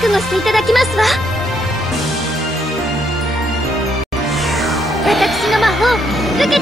覚悟していただきますわ。私の魔法受け